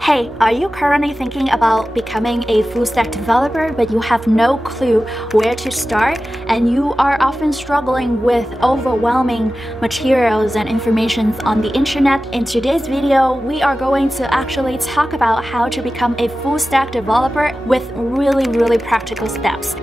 Hey, are you currently thinking about becoming a full stack developer but you have no clue where to start and you are often struggling with overwhelming materials and information on the internet? In today's video, we are going to actually talk about how to become a full stack developer with really, really practical steps.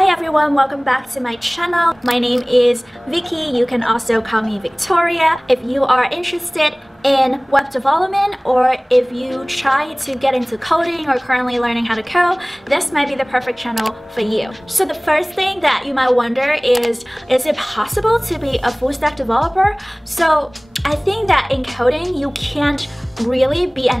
Everyone, welcome back to my channel. My name is Vicky. You can also call me Victoria. If you are interested in web development or if you try to get into coding or currently learning how to code, this might be the perfect channel for you. So the first thing that you might wonder is, is it possible to be a full stack developer? So I think that in coding, you can't really be an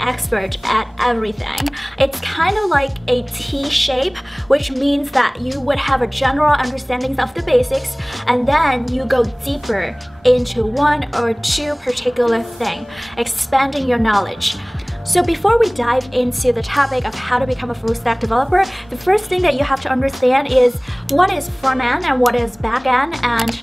expert at everything. It's kind of like a T shape, which means that you would have a general understanding of the basics and then you go deeper into one or two particular thing, expanding your knowledge. So before we dive into the topic of how to become a full stack developer, the first thing that you have to understand is what is front end and what is back end and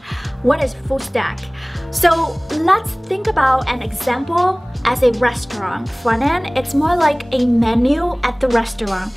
what is full stack. So let's think about an example as a restaurant. Front end, it's more like a menu at the restaurant.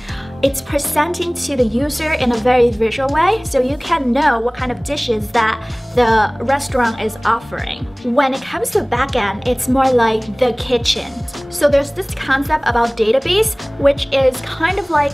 It's presenting to the user in a very visual way so you can know what kind of dishes that the restaurant is offering. When it comes to backend, it's more like the kitchen. So there's this concept about database, which is kind of like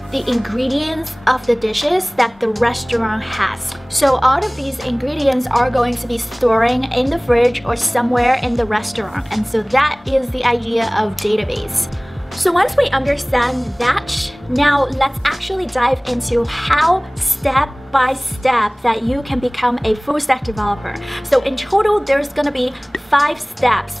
the ingredients of the dishes that the restaurant has. So all of these ingredients are going to be storing in the fridge or somewhere in the restaurant. And so that is the idea of database. So once we understand that, now let's actually dive into how step by step that you can become a full stack developer. So in total, there's gonna be five steps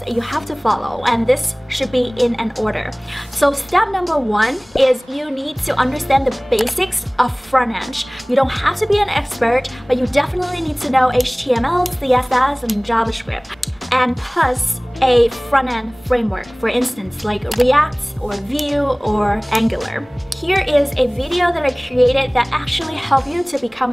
that you have to follow and this should be in an order. So step number one is you need to understand the basics of front end. You don't have to be an expert, but you definitely need to know HTML, CSS, and JavaScript and plus a front-end framework, for instance, like React or Vue or Angular. Here is a video that I created that actually help you to become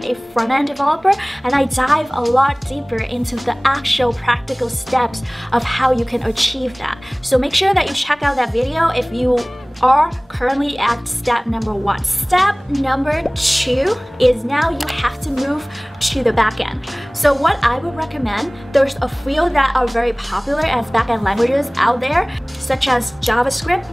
a front-end developer and I dive a lot deeper into the actual practical steps of how you can achieve that. So make sure that you check out that video if you are currently at step number one. Step number two is now you have to move to the backend. So what I would recommend, there's a few that are very popular as backend languages out there, such as JavaScript,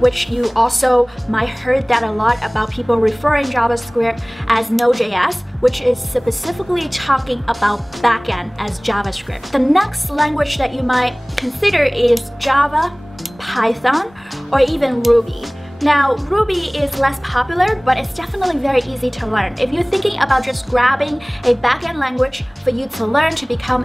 which you also might heard that a lot about people referring JavaScript as Node.js, which is specifically talking about backend as JavaScript. The next language that you might consider is Java, Python, or even Ruby. Now, Ruby is less popular, but it's definitely very easy to learn. If you're thinking about just grabbing a backend language for you to learn to become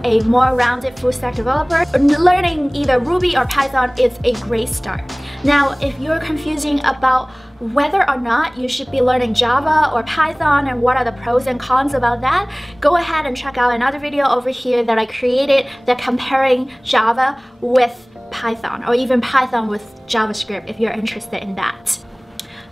a more rounded full stack developer, learning either Ruby or Python is a great start. Now, if you're confusing about whether or not you should be learning Java or Python and what are the pros and cons about that, go ahead and check out another video over here that I created that comparing Java with Python or even Python with JavaScript if you're interested in that.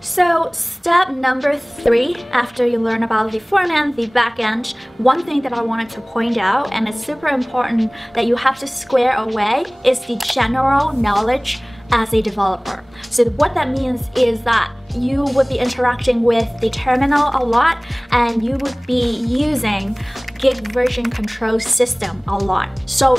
So step number three, after you learn about the front end, the back end, one thing that I wanted to point out and it's super important that you have to square away is the general knowledge as a developer. So what that means is that you would be interacting with the terminal a lot and you would be using Git version control system a lot. So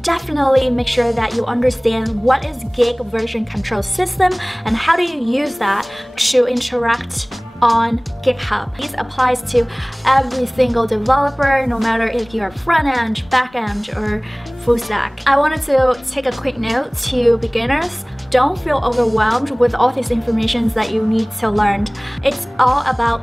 definitely make sure that you understand what is Git version control system and how do you use that to interact on GitHub. This applies to every single developer, no matter if you're front-end, back-end, or full stack. I wanted to take a quick note to beginners don't feel overwhelmed with all these information that you need to learn. It's all about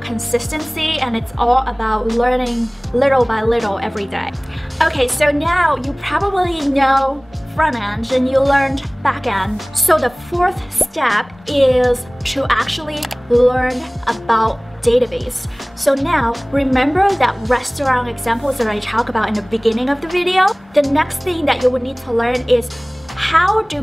consistency and it's all about learning little by little every day. Okay, so now you probably know front end and you learned back end. So the fourth step is to actually learn about database. So now, remember that restaurant examples that I talked about in the beginning of the video? The next thing that you would need to learn is how do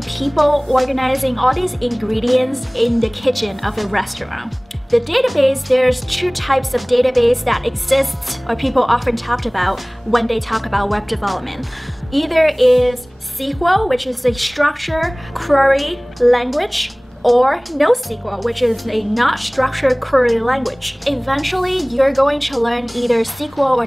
people organizing all these ingredients in the kitchen of a restaurant? The database, there's two types of database that exist or people often talked about when they talk about web development. Either is SQL, which is a structured query language, or NoSQL, which is a not structured query language. Eventually, you're going to learn either SQL or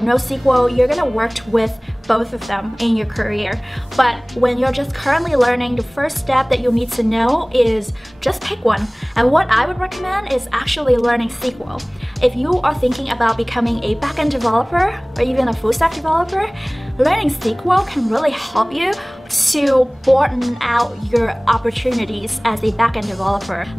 NoSQL. You're gonna work with both of them in your career. But when you're just currently learning, the first step that you need to know is just pick one. And what I would recommend is actually learning SQL. If you are thinking about becoming a backend developer or even a full stack developer, learning SQL can really help you to broaden out your opportunities as a backend developer.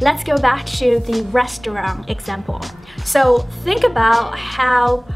Let's go back to the restaurant example. So think about how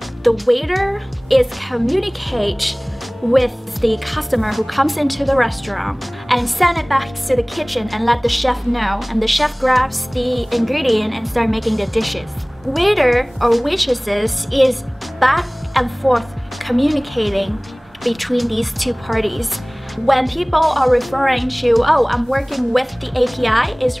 the waiter is communicate with the customer who comes into the restaurant and send it back to the kitchen and let the chef know and the chef grabs the ingredient and start making the dishes. Waiter or waitresses is back and forth communicating between these two parties when people are referring to, oh, I'm working with the API, is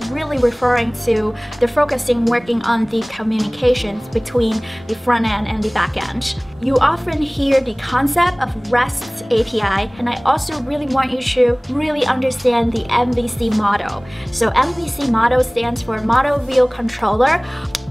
really referring to the focusing working on the communications between the front end and the back end. You often hear the concept of REST API, and I also really want you to really understand the MVC model. So MVC model stands for Model View Controller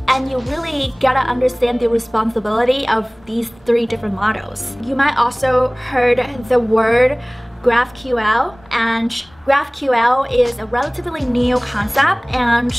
and you really gotta understand the responsibility of these three different models. You might also heard the word GraphQL and GraphQL is a relatively new concept and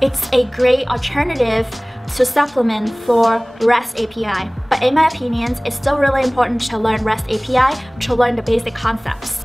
it's a great alternative to supplement for REST API. But in my opinion, it's still really important to learn REST API to learn the basic concepts.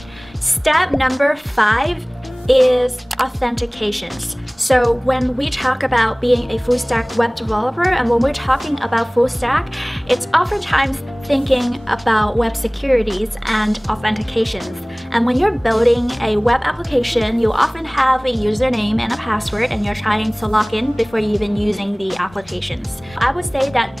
Step number five is authentications. So when we talk about being a full stack web developer and when we're talking about full stack, it's oftentimes thinking about web securities and authentications. And when you're building a web application, you often have a username and a password and you're trying to log in before even using the applications. I would say that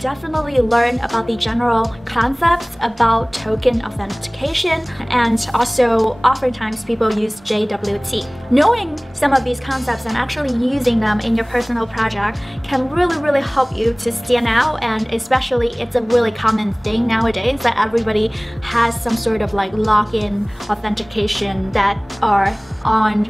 definitely learn about the general concepts about token authentication and also oftentimes people use JWT. Knowing some of these concepts and actually using them in your personal project can really, really help you to stand out and especially it's a really common thing nowadays that everybody has some sort of like login authentication that are on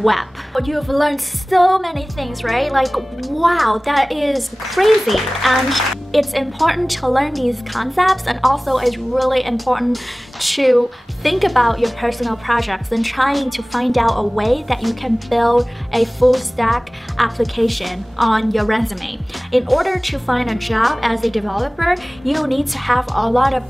web. You've learned so many things, right? Like, wow, that is crazy. And it's important to learn these concepts and also it's really important to think about your personal projects and trying to find out a way that you can build a full stack application on your resume. In order to find a job as a developer, you need to have a lot of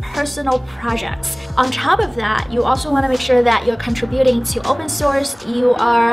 personal projects. On top of that, you also want to make sure that you're contributing to open source, you are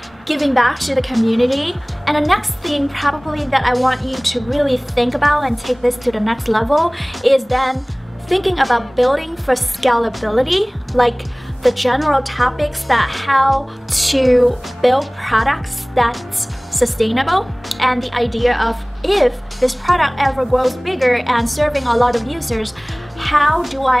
giving back to the community. And the next thing probably that I want you to really think about and take this to the next level is then thinking about building for scalability, like the general topics that how to build products that's sustainable and the idea of if this product ever grows bigger and serving a lot of users, how do I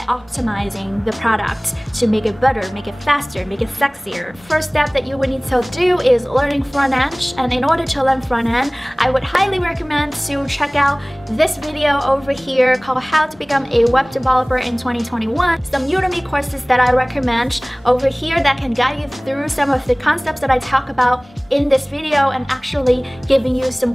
optimizing the product to make it better, make it faster, make it sexier? First step that you would need to do is learning front end. And in order to learn front end, I would highly recommend to check out this video over here called How to Become a Web Developer in 2021. Some Udemy courses that I recommend over here that can guide you through some of the concepts that I talk about in this video and actually giving you some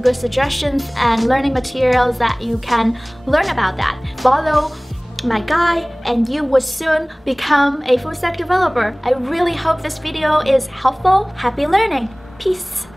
good suggestions and learning materials that you can learn about that. Follow my guide and you will soon become a full stack developer. I really hope this video is helpful. Happy learning. Peace.